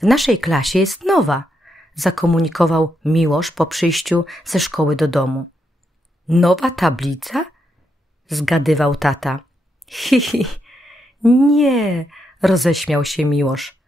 W naszej klasie jest nowa, zakomunikował Miłosz po przyjściu ze szkoły do domu. Nowa tablica? zgadywał tata. Hihi, nie, roześmiał się Miłosz.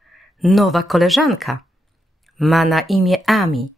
Nowa koleżanka. Ma na imię Ami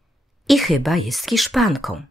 i chyba jest Hiszpanką.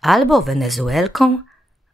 Albo Wenezuelką,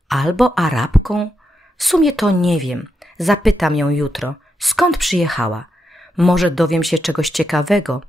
albo Arabką. W sumie to nie wiem. Zapytam ją jutro, skąd przyjechała. Może dowiem się czegoś ciekawego,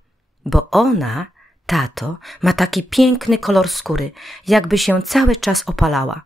bo ona, tato, ma taki piękny kolor skóry, jakby się cały czas opalała.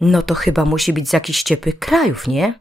No to chyba musi być z jakichś ciepłych krajów, nie?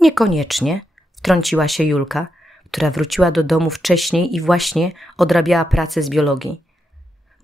Niekoniecznie, wtrąciła się Julka, która wróciła do domu wcześniej i właśnie odrabiała pracę z biologii.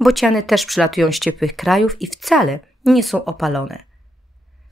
Bociany też przylatują z ciepłych krajów i wcale nie są opalone.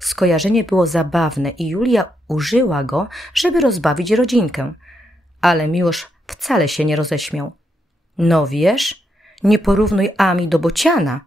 Skojarzenie było zabawne i Julia użyła go, żeby rozbawić rodzinkę, ale Miłosz wcale się nie roześmiał. No wiesz, nie porównuj Ami do bociana.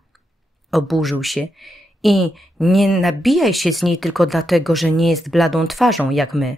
Oburzył się i nie nabijaj się z niej tylko dlatego, że nie jest bladą twarzą jak my.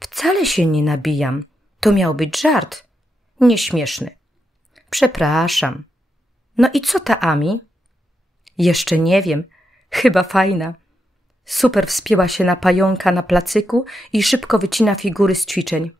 Wcale się nie nabijam. To miał być żart. Nieśmieszny. Przepraszam. No i co ta Ami? Jeszcze nie wiem. Chyba fajna. Super wspięła się na pająka na placyku i szybko wycina figury z ćwiczeń.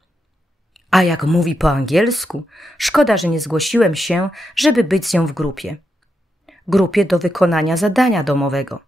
A jak mówi po angielsku, szkoda, że nie zgłosiłem się, żeby być z nią w grupie. Grupie do wykonania zadania domowego.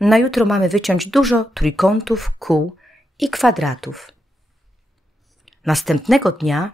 Na jutro mamy wyciąć dużo trójkątów, kół i kwadratów. Następnego dnia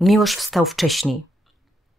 Miłosz wstał wcześniej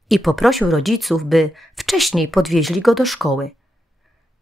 i poprosił rodziców, by wcześniej podwieźli go do szkoły.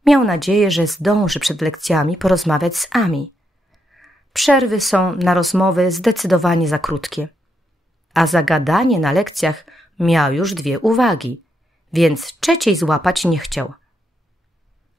Miał nadzieję, że zdąży przed lekcjami porozmawiać z Ami. Przerwy są na rozmowy zdecydowanie za krótkie, a zagadanie na lekcjach miał już dwie uwagi, więc trzeciej złapać nie chciał.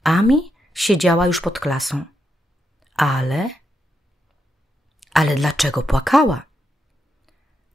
Ami siedziała już pod klasą. Ale. Ale dlaczego płakała?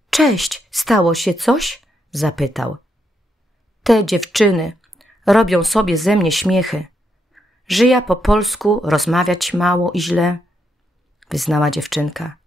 Cześć, stało się coś? zapytał. Te dziewczyny robią sobie ze mnie śmiechy. Żyja po polsku, rozmawiać mało i źle, wyznała dziewczynka.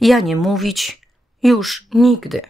Ja nie mówić już nigdy.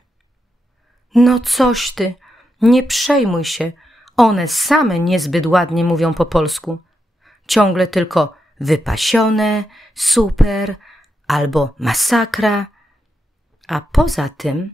No coś ty, nie przejmuj się, one same niezbyt ładnie mówią po polsku. Ciągle tylko wypasione, super albo masakra. A poza tym,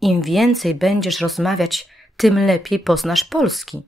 im więcej będziesz rozmawiać, tym lepiej poznasz polski.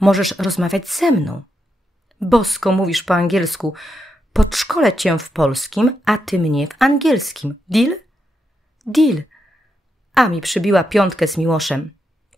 Możesz rozmawiać ze mną. Bosko mówisz po angielsku. Podszkolę cię w polskim, a ty mnie w angielskim. Deal? Deal. Ami przybiła piątkę z Miłoszem.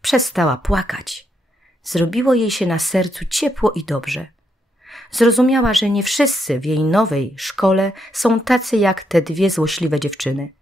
Przestała płakać. Zrobiło jej się na sercu ciepło i dobrze. Zrozumiała, że nie wszyscy w jej nowej szkole są tacy jak te dwie złośliwe dziewczyny.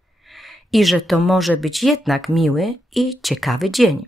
I że to może być jednak miły i ciekawy dzień.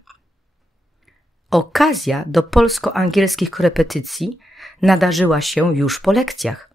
Okazja do polsko-angielskich korepetycji nadarzyła się już po lekcjach.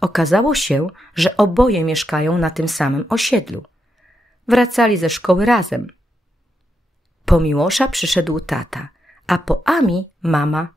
Okazało się, że oboje mieszkają na tym samym osiedlu. Wracali ze szkoły razem. Po Miłosza przyszedł tata, a po Ami mama.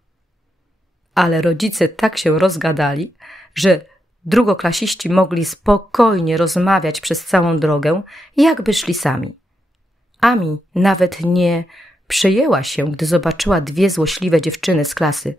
Ale rodzice tak się rozgadali, że drugoklasiści mogli spokojnie rozmawiać przez całą drogę, jakby szli sami. Ami nawet nie przejęła się, gdy zobaczyła dwie złośliwe dziewczyny z klasy.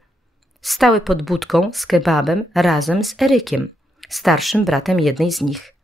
Stały pod budką z kebabem razem z Erykiem, starszym bratem jednej z nich.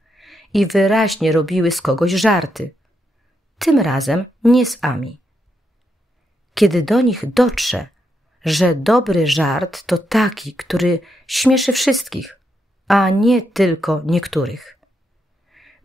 I wyraźnie robiły z kogoś żarty. Tym razem nie z Ami. Kiedy do nich dotrze, że dobry żart to taki, który śmieszy wszystkich, a nie tylko niektórych.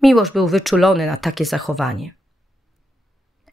Miłosz był wyczulony na takie zachowanie.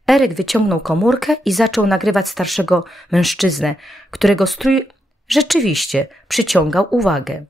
Eryk wyciągnął komórkę i zaczął nagrywać starszego mężczyznę, którego strój rzeczywiście przyciągał uwagę.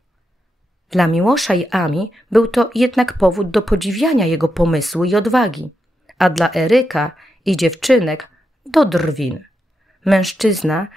Dla Miłosza i Ami był to jednak powód do podziwiania jego pomysłu i odwagi, a dla Eryka i dziewczynek do drwin. Mężczyzna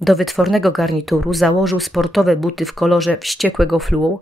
do wytwornego garnituru założył sportowe buty w kolorze wściekłego fluo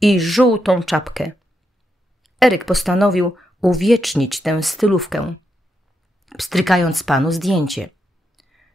i żółtą czapkę. Eryk postanowił uwiecznić tę stylówkę pstrykając panu zdjęcie.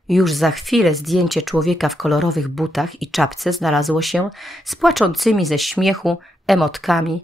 Już za chwilę zdjęcie człowieka w kolorowych butach i czapce znalazło się z płaczącymi ze śmiechu emotkami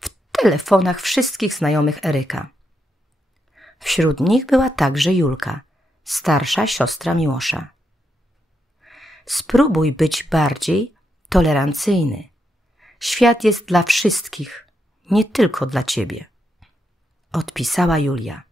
w telefonach wszystkich znajomych Eryka. Wśród nich była także Julka, starsza siostra Miłosza. Spróbuj być bardziej tolerancyjny. Świat jest dla wszystkich, nie tylko dla ciebie. Odpisała Julia.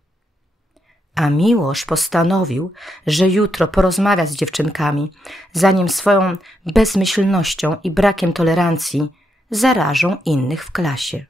A Miłosz postanowił, że jutro porozmawia z dziewczynkami, zanim swoją bezmyślnością i brakiem tolerancji zarażą innych w klasie.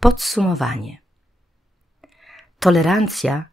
Podsumowanie. Tolerancja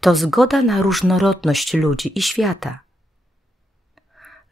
to zgoda na różnorodność ludzi i świata.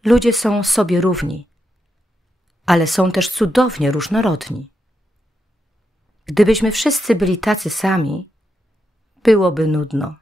Ludzie są sobie równi, ale są też cudownie różnorodni. Gdybyśmy wszyscy byli tacy sami, byłoby nudno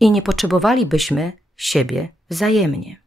i nie potrzebowalibyśmy siebie wzajemnie.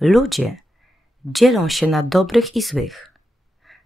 Ludzie dzielą się na dobrych i złych.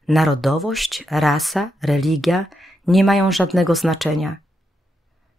Narodowość, rasa, religia nie mają żadnego znaczenia,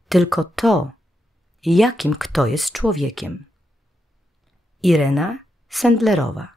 tylko to, jakim kto jest człowiekiem. Irena Sendlerowa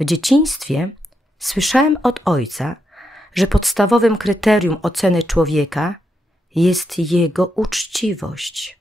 W dzieciństwie słyszałem od ojca, że podstawowym kryterium oceny człowieka jest jego uczciwość,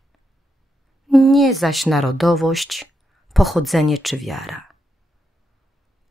nie zaś narodowość, pochodzenie czy wiara.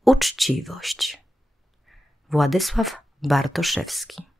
Uczciwość. Władysław Bartoszewski